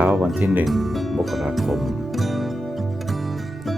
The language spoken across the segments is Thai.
เช้าวันที่หนึ่งมกราคม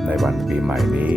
ในวันปีใหม่นี้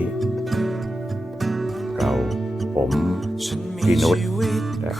เราผมพี่นุชและ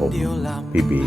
ผมพี่บี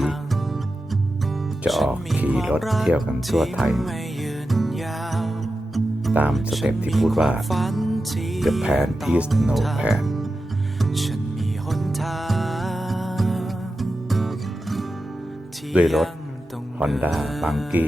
จะออกขี่รถเที่ยวกันทั่วไทย ตามสเต็ปที่พูดว่า The plan is no plan ฉันมีหนด้วยรถยังต้อง Honda b a n g i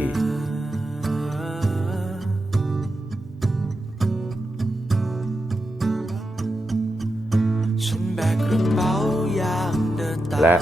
และ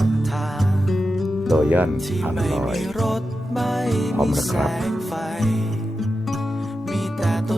โดยันอันไม่ลอยพร้อมนะครับ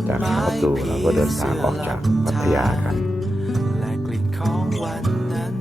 จากเขาดูเราก็เดินทางออกจากพัทยากันและกลิ่นของวันนั้น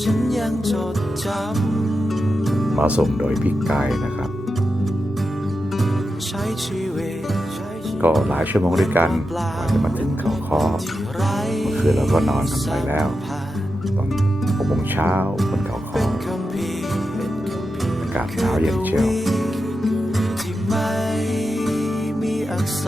ฉันยังจดจมาส่งโดยพี่กายนะครับ ก็หลายชั่วโมงด้วยกันกว่าจะมาถึงเขาคอที่ไร้เมื่อคืนเราก็นอนกันไปแล้ว ตอนหกโมงเช้าบนเขาคอร์อากาศหนาวเย็นเชียวที่ไม่มีอักษ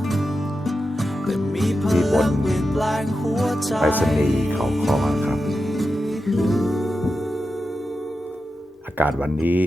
รแต่มีพมีบลันงเปลี่ยนแปลงหัวใจไปสนีเขาคอครับ อากาศวันนี้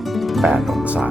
8 องศา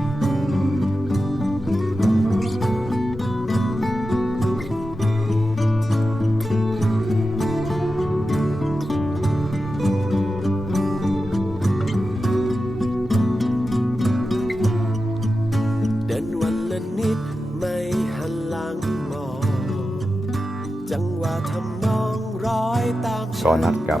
ก็นัดกับ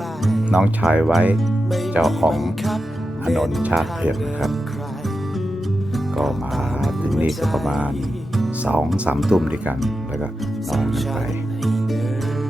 น้องชายไว้ไม่เจ้าของบัคับอนนท์ชาติเพียรนะครับใครก็มาถึงนี่ก็ประมาณสองสามทุ่มด้วยกัน แล้วก็นอนกันไป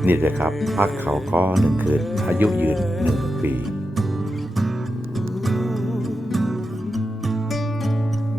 นี่เลยครับ พักเขาก็หนึ่งคืนอายุยืนหนึ่งปี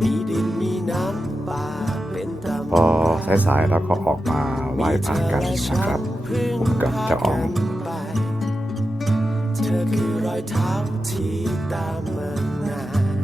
มีดินมีน้ำป่าเป็นตามพอสายๆเราก็ออกมาไหว้พระกันนะครับ ผมกับเจ้าอ๋องไปเธ อคือรอยเท้าที่ตามมานาน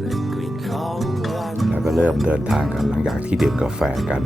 และกลิ่นของวันแล้วก็เริ่มเดินทางกันหลังจากที่ดื่มกาแฟกัน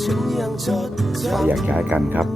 ฉันยังจดจก็อยากย้ายกันครับ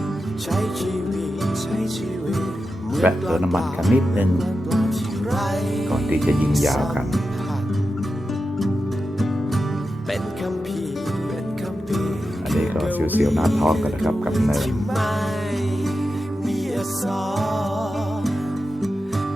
ำใช้ชีวิตใช้ชีวิตแวะเติมน้ำมันกันนิดนึง ก่อนที่จะยิงยาวกันเป็น เสียวหน้าท้องกันนะครับกับเนินไม่มีอักษร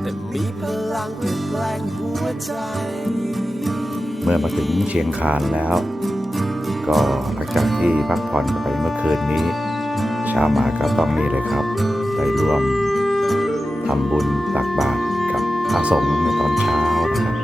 แต่มีพลังเปลี่ยเมื่อมาถึงเชียงคานแล้ว ก็หลังจากที่พักผ่อนไปเมื่อคืนนี้เช้ามาก็ต้องนี่เลยครับไปร่วมทำบุญตักบาตรกับพระสงฆ์ในตอนเช้านะครับ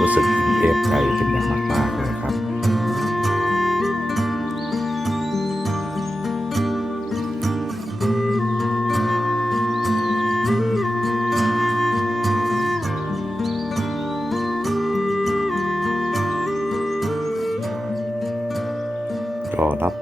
รู้สึกเอฟใจเป็นอย่างมากๆ ก็รับ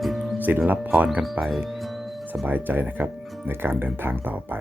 สินรับพรกันไปสบายใจนะครับในการเดินทางต่อไป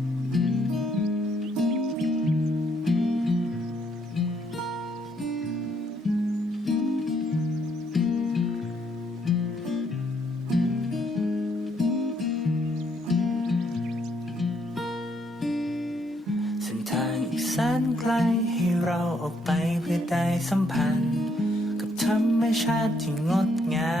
กับธรรมชาติที่งดงา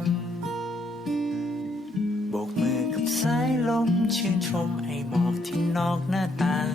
มโบกมือกับสายลมชื่นชมไอ้หมอกที่นอกหน้าต่าง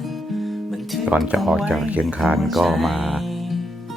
บัทึก่อนจะออกจากเชียงคานก็มา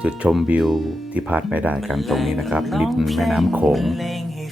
จุดชมวิวที่พลาดไม่ได้กันตรงนี้นะครับริมแม่น้ำโขง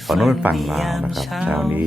ฝั่งโน้นฝั่งลาวนะครับเช้านี้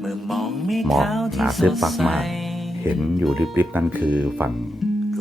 เมื่อมองเมฆหมอกขาวหที่นาสทึบดมากใสมากๆเห็นอยู่ริบๆนั่นคือฝั่ง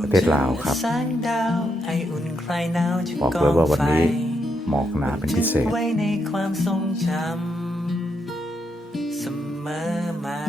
ประเทศลาวครับแสงดาวไออุ่นคลายหนาวจากบอกกเลยองว่าวันไฟนี้ หมอกหนาเป็นพิเศษ ไว้ในความทรงจำเสมอมา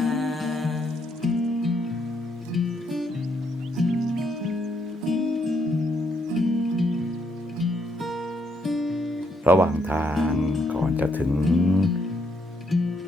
ระหว่างทางก่อนจะถึง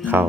เข้า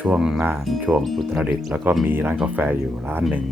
ช่วงน่านช่วงอุตรดิตถ์แล้วก็มีร้านกาแฟอยู่ร้านหนึ่ง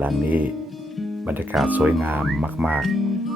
ร้านนี้บรรยากาศสวยงามมาก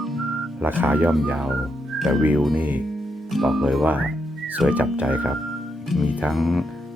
ๆ ราคาย่อมเยาว แต่วิวนี่บอกเลยว่าสวยจับใจครับ มีทั้ง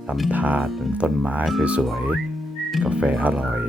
ลำธารต้นไม้สวยๆ กาแฟอร่อย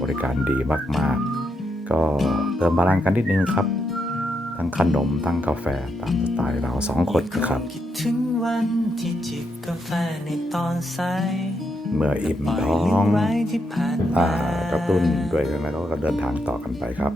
บริการดีมากๆ ก็เติมพลังกันนิดนึงครับ ทั้งขนมทั้งกาแฟตามสไตล์เราสองคนครับ คิดถึงวันที่จิบกาแฟในตอนสายเมื่ออิ่มปล่อยท้อลืงมไว้ที่ผ่านอ่ามากระตุ้นด้วยกันแล้วก็เดินทางต่อกันไปครับ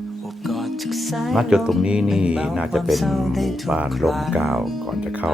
ณจุดตรงนี้นี่น่าจะเป็นบหมู่บ้านร่มเกล้าวก่อนจะเข้า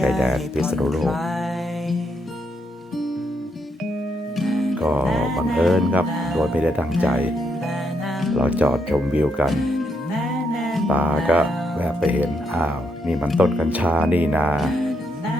ชายแดนพิษณุโลกก็บังเอิญครับ โดยไม่ได้ตั้งใจ เราจอดชมวิวกัน ตาก็แวบไปเห็น อ้าว นี่มันต้นกัญชานี่นา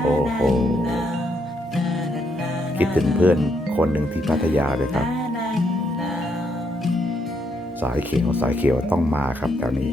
โอ้โห คิดถึงเพื่อนคนหนึ่งที่พัทยาเลยครับ สายเขียวสายเขียวต้องมาครับแถวนี้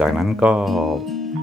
จากนั้นก็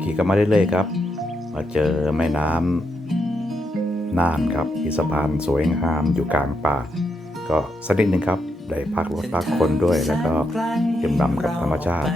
ขี่กันมาเรื่อยๆครับ มาเจอแม่น้ำน่านครับมีสะพานสวยงามอยู่กลางป่า ก็สักนิดหนึ่งครับได้พักรถพักคนด้วยแล้วก็ดื่มดำกับธรรมชาติ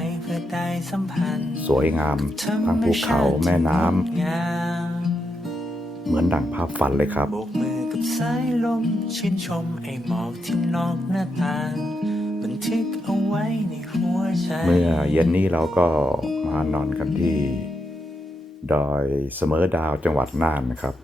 สวยงามทั้งภูเขาแม่น้ำ เหมือนดังภาพฝันเลยครับโบกมือกับสายลมชื่นชมไอ้หมอกที่นอกหน้าต่างบันทึกเอาไว้ในหัวใจเมื่อเย็นนี้เราก็มานอนกันที่ ดอยเสมอดาวจังหวัดน่านนะครับ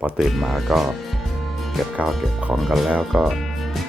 พอตื่นมาก็เก็บข้าวเก็บของกันแล้วก็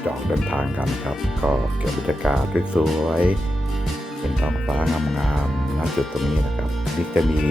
จะออกเดินทางกันครับ ก็เก็บบรรยากาศสวยๆเป็นท้องฟ้างามๆณจุดตรงนี้นะครับ นี่จะมี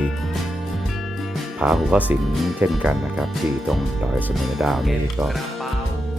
ผาหัวสิงเช่นกันนะครับ ที่ตรงดอยเสมอดาวนี่ก็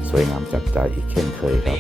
สวยงามจับใจอีกเช่นเคยครับ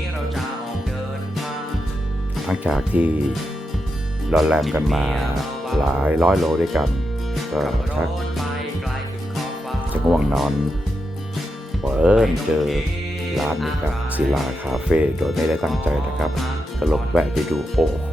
หลังจากที่รอนแรมกันมาหลายร้อยโลด้วยกัน ก็ชักจะง่วงนอนเปิดเจอร้านนี้ครับศิลาคาเฟ่โดยไม่ได้ตั้งใจนะครับก็ลงแวะไปดูโอ้โห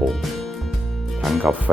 ทั้งกาแฟ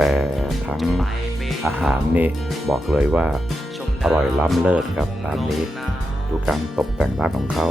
ทั้งอาหารนี่บอกเลยว่า อร่อยล้ำเลิศครับร้านนี้ ดูการตกแต่งร้านของเขา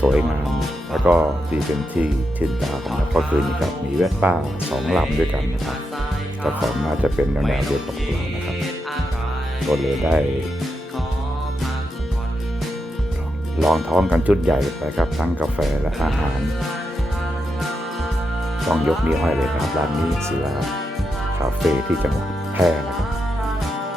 สวยงาม แล้วก็ที่เป็นที่ชื่นตาของนักก็คือนี่ครับมีแวดป้าสองลำด้วยกันนะครับเจ้าของน่าจะเป็นแนวเดียวกับเรานะครับก็เลยได้ลองท้องกันชุดใหญ่ไปครับทั้งกาแฟและอาหาร ต้องยกนิ้วให้เลยครับร้านนี้ศิลาคาเฟ่ที่จังหวัดแพร่นะครับ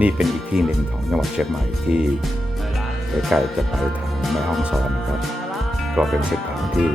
นี่เป็นอีกที่หนึ่งของจังหวัดเชียงใหม่ที่ใกล้ๆจะไปทางแม่ห้องสอนนะครับ ก็เป็นเส้นทางที่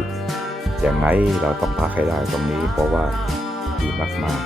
อย่างไงเราต้องพักให้ได้ตรงนี้เพราะว่าดีมาก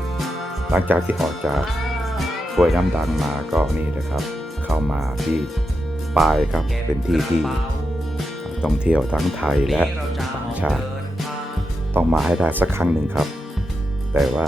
ๆ หลังจากที่ออกจากห้วยน้ำดังมาก็นี่นะครับ เข้ามาที่ปายครับเป็นที่ที่ต้องเที่ยวทั้งไทยและต่างชาติ ต้องมาให้ได้สักครั้งหนึ่งครับ แต่ว่า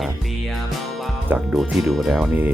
จากดูที่ดูแล้วนี่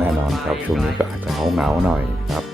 แน่นอนครับช่วงนี้ก็อาจจะเหงาเหงาหน่อยครับ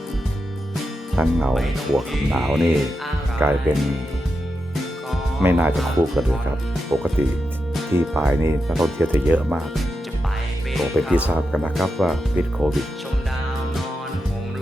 ทั้งเหงาบวกกับหนาวนี่กลายเป็นไม่น่าจะคู่กันเลยครับ ปกติที่ปลายนี่นักท่องเที่ยวจะเยอะมากก็เป็นที่ทราบกันนะครับว่าพิษโควิด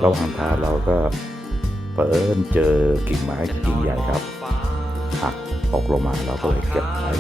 ระหว่างทางเราก็เปิดเจอกิ่งไม้กิ่งใหญ่ครับหักตกลงมาเราก็เลยเก็บไว้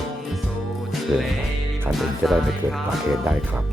เพื่อคันเดินจะได้ไม่เกิดอุบัติเหตุได้ครับ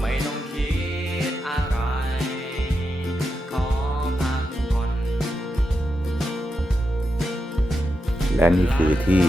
และนี่คือที่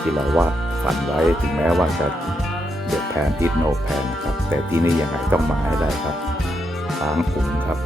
ที่เราวาดฝันไว้ถึงแม้ว่าจะเดือดแพนอิทโนแพนนะครับ แต่ที่นี่ยังไงต้องมาให้ได้ครับทางอุ๋งครับ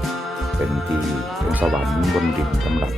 เป็นที่เป็นสวรรค์บนดินสำหรับ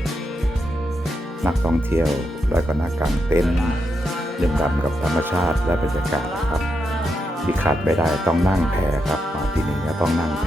นักท่องเที่ยวและก็นักกางเต็นดื่มด่ำกับธรรมชาติและบรรยากาศนะครับ ที่ขาดไม่ได้ต้องนั่งแพครับ มาที่นี่ก็ต้องนั่งแพ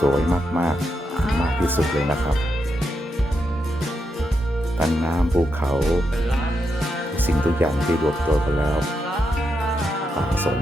สวยมากๆมากที่สุดเลยนะครับ ทั้งน้ำภูเขาสิ่งทุกอย่างที่รวมตัวกันแล้วป่าสน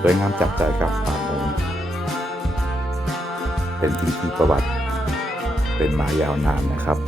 สวยงามจับใจครับป่าหงเป็นที่ที่ประวัติ เป็นมายาวนานนะครับ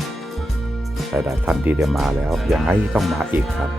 หลายๆท่านที่ได้มาแล้วยังไงต้องมาอีกครับ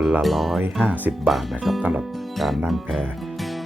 คนละร้อยห้าสิบบาทนะครับสำหรับการนั่งแพ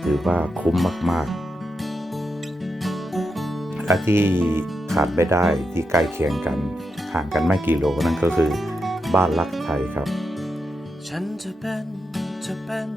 ถือว่าคุ้มมากๆและที่ขาดไม่ได้ที่ใกล้เคียงกันห่างกันไม่กี่โลนั่นก็คือบ้านรักไทยครับ ฉันจะเป็นจะเป็น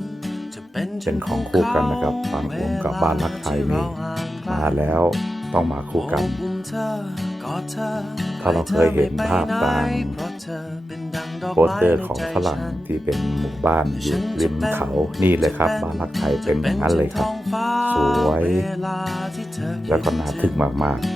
จะเป็นเป็นของคู่กันนะครับบางผมกับบ้านรักไทยนี่มาแล้วต้องมาคู่กัน ถ้าเราเคยเห็นภาพตาม โปสเตอร์ของฝรั่งที่เป็นหมู่บ้านอยู่ริมเขานี่เลยครับบ้านรักไทยเป็นอย่างนั้นเลยครับ สวย แล้วก็น่าทึ่งมากๆ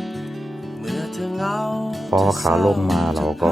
พอขาลงมาเราก็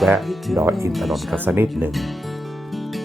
แวะดอยอินทนนท์กันสักนิดหนึ่ง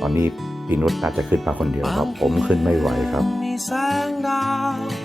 ตอนนี้พี่นุชน่าจะขึ้นมาคนเดียวครับ ผมขึ้นไม่ไหวครับ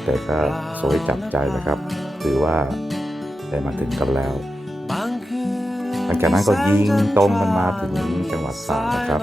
แต่ก็สวยจับใจนะครับ ถือว่าได้มาถึงกันแล้ว หลังจากนั้นก็ยิงตรงกันมาถึงจังหวัดตากนะครับ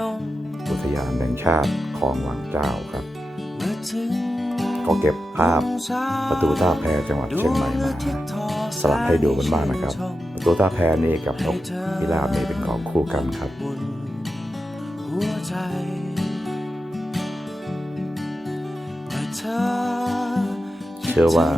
อุทยานแห่งชาติคลองวังเจ้าครับก็เก็บภาพประตูท่าแพจังหวัดเชียงใหม่มาสลับให้ดูกันบ้างนะครับ ประตูท่าแพนี่กับนกพิราบนี่เป็นของคู่กันครับหัวใจเมื่อเธอเชื่อว่า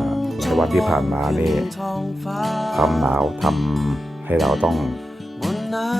ในวันที่ผ่านมานี่ท้องฟ้าความหนาวทำให้เราต้อง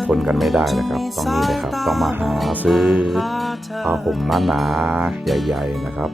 ทนกันไม่ได้นะครับต้องนี่เลยครับต้องมาหาซื้อผ้าห่มหนาๆใหญ่ ๆนะครับ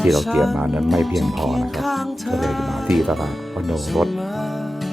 ที่เราเตรียมมานั้นไม่เพียงพอนะครับก็เลยมาที่ตลาดพนมรถ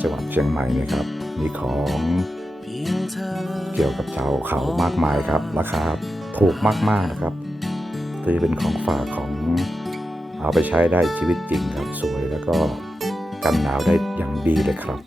จังหวัดเชียงใหม่เนะครับ มีของเกี่ยวกับชาวเขามากมายครับ ราคาถูกมากๆนะครับซื้อเป็นของฝากของเอาไปใช้ได้ชีวิตจริงครับสวยแล้วก็กันหนาวได้อย่างดีเลยครับ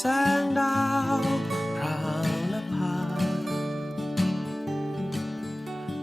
แสงดาวพราวและพา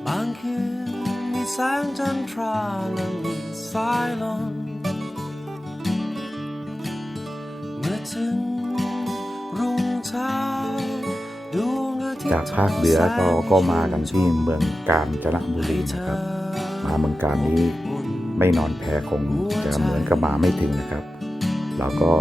บางคืนมีแสงจันทราและมีสายลมเมื่อถึงรุ่งเช้าดวงาทิตย์จากภาคเหนือก็ก็มากันที่เมืองกาญจนบุรีนะครับ มาเมืองการนี้ไม่นอนแพคงจะเหมือนกับมาไม่ถึงนะครับ เราก็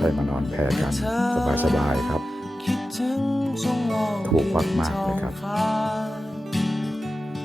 ได้มานอนแพกันสบายๆครับถึงจงมองถูกมากเลยครับ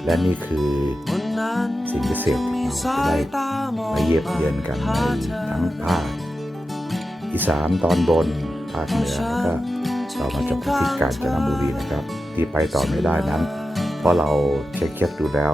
และนี่คือสิ่งพิเศษที่เราได้มาเยียบเยียนกันในทั้งภาคอีสานตอนบนภาคเหนือแล้วก็เรามาจบกันที่กาญจนบุรีนะครับ ที่ไปต่อไม่ได้นั้น เพราะเราเช็คเช็คดูแล้ว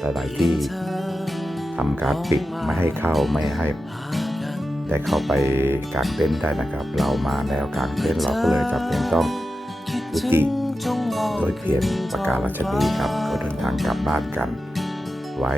หลายๆที่ทำการปิดไม่ให้เข้าไม่ให้ ได้เข้าไปกางเต็นท์ได้นะครับ เรามาแนวกางเต็นท์เราก็เลยจำเป็นต้องยุติโดยเพียงประกาศราชนีครับ ก็เดินทางกลับบ้านกัน ไว้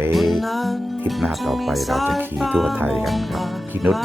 ทริปหน้าต่อไปเราจะขี่ทั่วไทยกันครับพี่นุช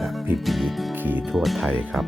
และพี่ปีขี่ทั่วไทยครับ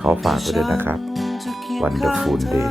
ขอฝากไว้ด้วยนะครับ Wonderful Day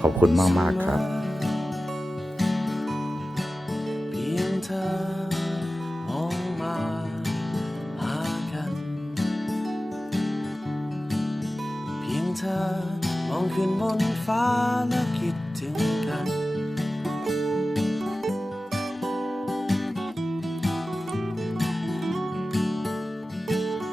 ขอบคุณมาก ๆ ครับ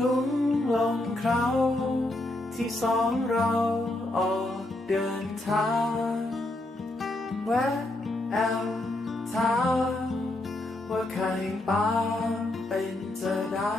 ลุ้มลงเคราที่สองเราออกเดินทางแวะแอมถามว่าใครบ้าเป็นจะได้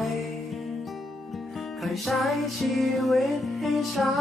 ใครใช้ชีวิตให้ช้า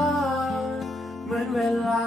เหมือนเวลา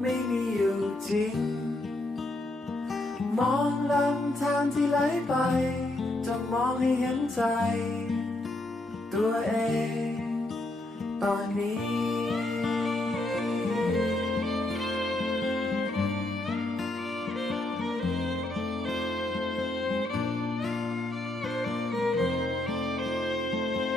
ไม่มีอยู่จริง มองลำธารที่ไหลไป จะมองให้เห็นใจ ตัวเองตอนนี้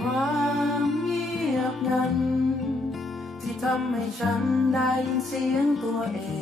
ความเงียบนั้น ที่ทำให้ฉันได้ยินเสียงตัวเอง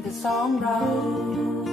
เพียงแค่สองเรา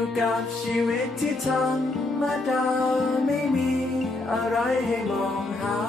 อยู่กับชีวิตที่ธรรมดาไม่มีอะไรให้มองหา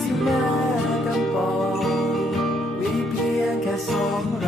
ที่แม่กำปองมีเพียงแค่สองเรา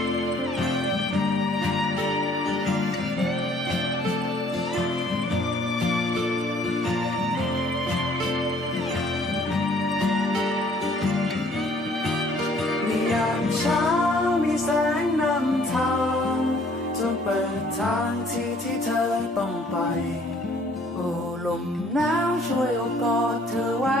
หนาวช่วยอบกอดเธอไว้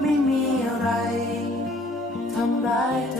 ไม่มีอะไรทำร้ายเธอ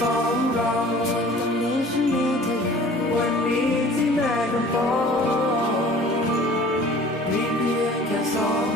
สองเราตอนนี้ฉันมีเธอวันนี้ที่แม่กำปองมีเพียงแค่สอง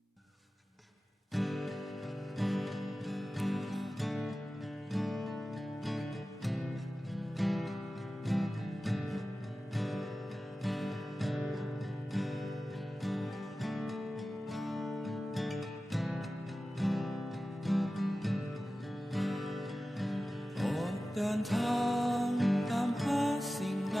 ดเดินทางตามหาสิ่งใด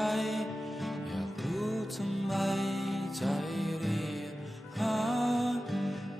อยากรู้ทำไมใจเรียกหา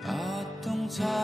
อาจต้องใช้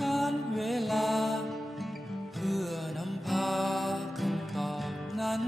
การเวลา เพื่อนำพาคำตอบนั้น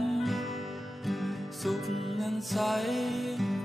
สุขนั้นใส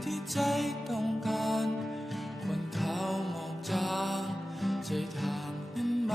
ที่ใจต้องการ คนเท้ามองจางใจทางนั้นไหม